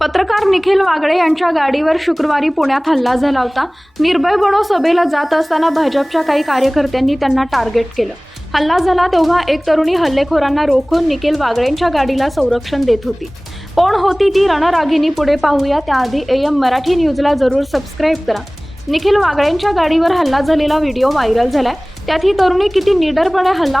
पत्रकार निखिल वागळे यांच्या गाडीवर शुक्रवारी पुण्यात हल्ला झाला होता. निर्भय बनो सभेला जात असताना भाजपच्या काही कार्यकर्त्यांनी त्यांना टार्गेट केलं. हल्ला झाला तेव्हा एक तरुणी हल्लेखोरांना रोखून निखिल वागळेंच्या गाडीला संरक्षण देत होती. कोण होती ती रणरागिनी पुढे पाहूया. त्याआधी ए एम मराठी न्यूजला जरूर सबस्क्राईब करा. निखिल वागळेंच्या गाडीवर हल्ला झालेला व्हिडिओ व्हायरल झालाय. त्यात ही तरुणी किती निडरपणे हल्ला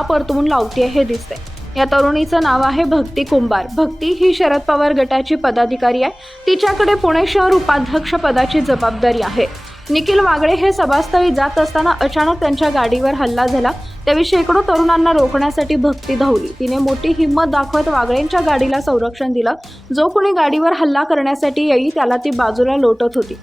परतवून लावते हे दिसते या तरुणीचं नाव आहे भक्ती कुंभार. भक्ती ही शरद पवार गटाची पदाधिकारी आहे. तिच्याकडे पुणे शहर उपाध्यक्ष पदाची जबाबदारी आहे. निखिल वागळे हे सभास्थळी जात असताना अचानक त्यांच्या गाडीवर हल्ला झाला. त्यावेळी शेकडो तरुणांना रोखण्यासाठी भक्ती धावली. तिने मोठी हिंमत दाखवत वागळेंच्या गाडीला संरक्षण दिलं. जो कोणी गाडीवर हल्ला करण्यासाठी येई त्याला ती बाजूला लोटत होती.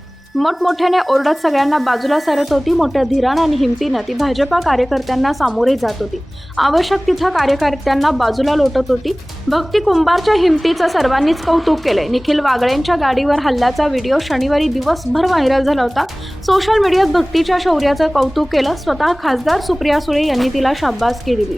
मोठमोठ्याने ओरडत सगळ्यांना बाजूला सरत होती. मोठ्या धीरानं आणि हिमतीनं ती भाजपा कार्यकर्त्यांना सामोरे जात होती. आवश्यक तिथं कार्यकर्त्यांना बाजूला लोटत होती. भक्ती कुंभारच्या हिमतीचं सर्वांनीच कौतुक केलंय. निखिल वागळेंच्या गाडीवर हल्ल्याचा व्हिडिओ शनिवारी दिवसभर व्हायरल झाला होता. सोशल मीडियात भक्तीच्या शौर्याचं कौतुक केलं. स्वतः खासदार सुप्रिया सुळे यांनी तिला शाबासकी दिली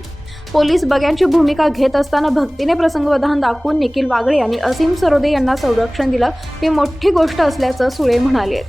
पोलीस बग्यांची भूमिका घेत असताना भक्तीने प्रसंगवधान दाखवून निखिल वागळे यांनी असीम सरोदे यांना संरक्षण दिलं. ही मोठी गोष्ट असल्याचं सुळे म्हणाले.